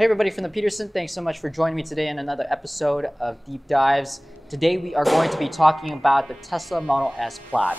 Hey everybody from the Petersen, thanks so much for joining me today in another episode of Deep Dives. Today we are going to be talking about the Tesla Model S Plaid.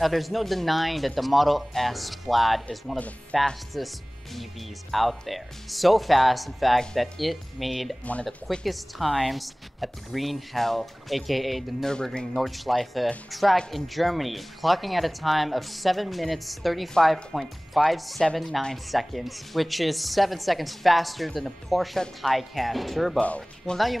Now there's no denying that the Model S Plaid is one of the fastest EVs out there. So fast, in fact, that it made one of the quickest times at the Green Hell, aka the Nürburgring Nordschleife track in Germany, clocking at a time of 7 minutes 35.579 seconds, which is 7 seconds faster than the Porsche Taycan Turbo. Well, now you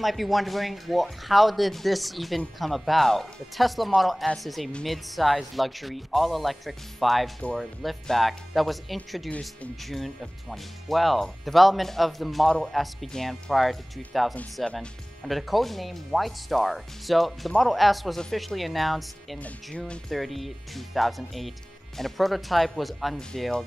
might be wondering, well, how did this even come about? The Tesla Model S is a mid-sized luxury all-electric 5-door liftback that was introduced in June of 2012. Development of the Model S began prior to 2007 under the code name White Star. So the Model S was officially announced in June 30, 2008 and a prototype was unveiled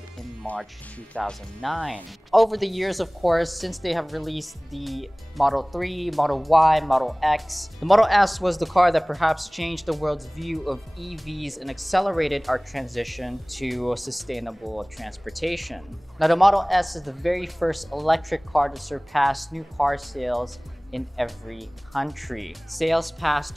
in March 2009. Over the years, of course, since they have released the Model 3, Model Y, Model X, the Model S was the car that perhaps changed the world's view of EVs and accelerated our transition to sustainable transportation. Now, the Model S is the very first electric car to surpass new car sales in every country. Sales passed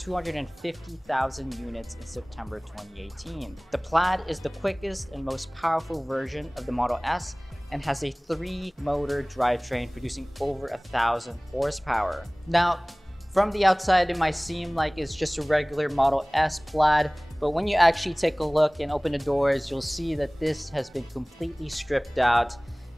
250,000 units in September 2018. The Plaid is the quickest and most powerful version of the Model S and has a three-motor drivetrain producing over a thousand horsepower. Now, from the outside, it might seem like it's just a regular Model S Plaid, but when you actually take a look and open the doors, you'll see that this has been completely stripped out,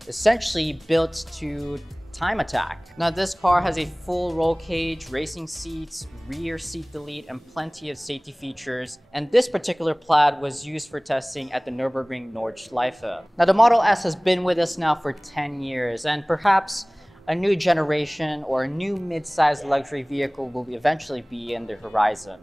essentially built to time attack. Now this car has a full roll cage, racing seats, rear seat delete, and plenty of safety features. And this particular plaid was used for testing at the Nürburgring Nordschleife. Now the Model S has been with us now for 10 years and perhaps a new generation or a new mid-sized luxury vehicle will eventually be in the horizon.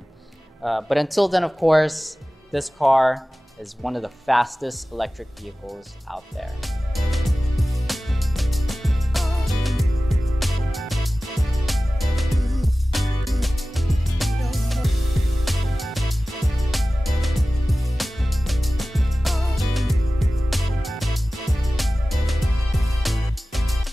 Uh, but until then, of course, this car is one of the fastest electric vehicles out there.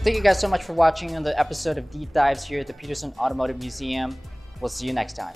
Well, thank you guys so much for watching the episode of Deep Dives here at the Petersen Automotive Museum. We'll see you next time.